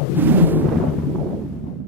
ハハハハ!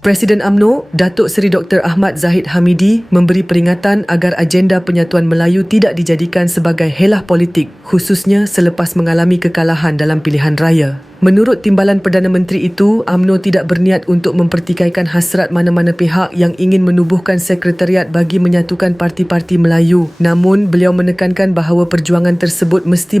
Presiden AMNO, Datuk Seri Dr. Ahmad Zahid Hamidi memberi peringatan agar agenda penyatuan Melayu tidak dijadikan sebagai helah politik khususnya selepas mengalami kekalahan dalam pilihan raya. Menurut timbalan Perdana Menteri itu, AMNO tidak berniat untuk mempertikaikan hasrat mana-mana pihak yang ingin menubuhkan sekretariat bagi menyatukan parti-parti Melayu. Namun, beliau menekankan bahawa perjuangan tersebut mesti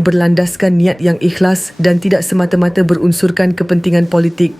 berlandaskan niat yang ikhlas dan tidak semata-mata berunsurkan kepentingan politik.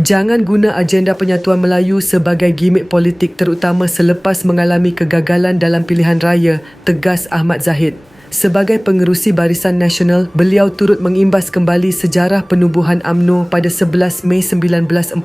Jangan guna agenda penyatuan Melayu sebagai gimmick politik terutama selepas mengalami kegagalan dalam pilihan raya, tegas Ahmad Zahid. Sebagai pengerusi Barisan Nasional, beliau turut mengimbas kembali sejarah penubuhan AMNO pada 11 Mei 1946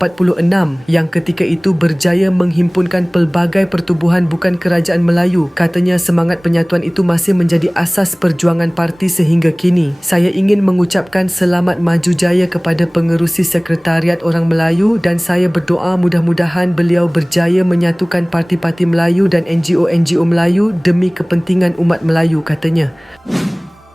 yang ketika itu berjaya menghimpunkan pelbagai pertubuhan bukan kerajaan Melayu. Katanya semangat penyatuan itu masih menjadi asas perjuangan parti sehingga kini. Saya ingin mengucapkan selamat maju jaya kepada pengerusi Sekretariat Orang Melayu dan saya berdoa mudah-mudahan beliau berjaya menyatukan parti-parti Melayu dan NGO-NGO Melayu demi kepentingan umat Melayu katanya.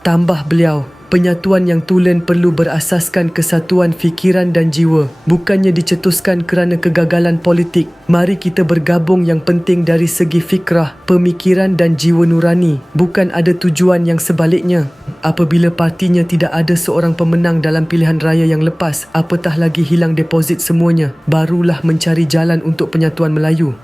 Tambah beliau, penyatuan yang tulen perlu berasaskan kesatuan fikiran dan jiwa, bukannya dicetuskan kerana kegagalan politik. Mari kita bergabung yang penting dari segi fikrah, pemikiran dan jiwa nurani, bukan ada tujuan yang sebaliknya. Apabila partinya tidak ada seorang pemenang dalam pilihan raya yang lepas, apatah lagi hilang deposit semuanya, barulah mencari jalan untuk penyatuan Melayu,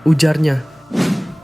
ujarnya.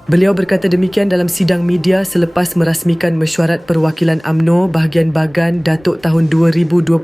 Beliau berkata demikian dalam sidang media selepas merasmikan mesyuarat perwakilan AMNO bahagian Bagan Datuk tahun 2025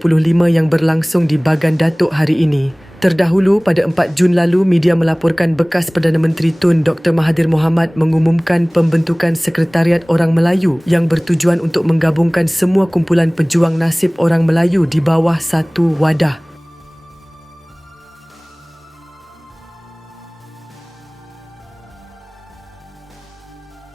yang berlangsung di Bagan Datuk hari ini. Terdahulu pada 4 Jun lalu media melaporkan bekas Perdana Menteri Tun Dr Mahathir Mohamad mengumumkan pembentukan Sekretariat Orang Melayu yang bertujuan untuk menggabungkan semua kumpulan pejuang nasib orang Melayu di bawah satu wadah.